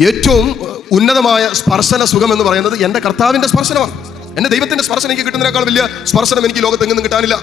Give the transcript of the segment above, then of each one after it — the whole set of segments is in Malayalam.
ഏറ്റവും ഉന്നതമായ സ്പർശന സുഖം എന്ന് പറയുന്നത് എന്റെ കർത്താവിന്റെ സ്പർശനമാണ്. എന്റെ ദൈവത്തിന്റെ സ്പർശനം എനിക്ക് കിട്ടുന്നതിനേക്കാൾ വലിയ സ്പർശനം എനിക്ക് ലോകത്ത് എങ്ങും കിട്ടാനില്ല.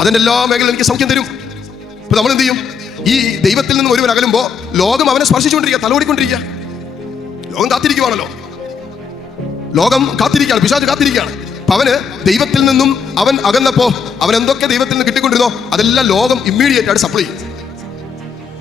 അതിന്റെ എല്ലാ മേഖലയിലും എനിക്ക് സൗഖ്യം തരും. ഇപ്പൊ നമ്മൾ എന്ത് ചെയ്യും? ഈ ദൈവത്തിൽ നിന്നും ഒരുവൻ അകലുമ്പോൾ ലോകം അവനെ സ്പർശിച്ചുകൊണ്ടിരിക്കുക തലോടിക്കൊണ്ടിരിക്കുക. ലോകം കാത്തിരിക്കുവാണല്ലോ. ലോകം കാത്തിരിക്കുകയാണ് പിശാജ് കാത്തിരിക്കുകയാണ്. അപ്പം അവന് ദൈവത്തിൽ നിന്നും അവൻ അകന്നപ്പോൾ അവൻ എന്തൊക്കെ ദൈവത്തിൽ നിന്ന് കിട്ടിക്കൊണ്ടിരുന്നോ അതെല്ലാം ലോകം ഇമ്മീഡിയറ്റ് ആയിട്ട് സപ്ലൈ ചെയ്യും.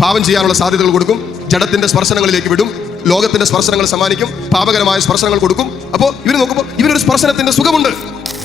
പാവം ചെയ്യാനുള്ള സാധ്യതകൾ കൊടുക്കും. ജഡത്തിന്റെ സ്പർശനങ്ങളിലേക്ക് വിടും ലോകത്തിന്റെ സ്പർശനങ്ങൾ സമ്മാനിക്കും പാപകരമായ സ്പർശനങ്ങൾ കൊടുക്കും. അപ്പോൾ ഇവർ നോക്കുമ്പോൾ ഇവരൊരു സ്പർശനത്തിന്റെ സുഖമുണ്ട്.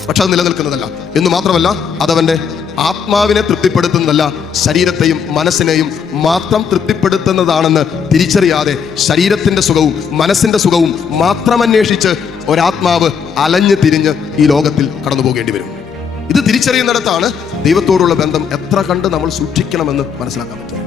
പക്ഷെ അത് നിലനിൽക്കുന്നതല്ല. എന്ന് മാത്രമല്ല അതവന്റെ ആത്മാവിനെ തൃപ്തിപ്പെടുത്തുന്നതല്ല ശരീരത്തെയും മനസ്സിനെയും മാത്രം തൃപ്തിപ്പെടുത്തുന്നതാണെന്ന് തിരിച്ചറിയാതെ ശരീരത്തിന്റെ സുഖവും മനസ്സിന്റെ സുഖവും മാത്രം അന്വേഷിച്ച് ഒരാത്മാവ് അലഞ്ഞു തിരിഞ്ഞ് ഈ ലോകത്തിൽ കടന്നു പോകേണ്ടി വരും. ഇത് തിരിച്ചറിയുന്നിടത്താണ് ദൈവത്തോടുള്ള ബന്ധം എത്ര കണ്ട് നമ്മൾ സൂക്ഷിക്കണമെന്ന് മനസ്സിലാക്കാൻ പറ്റും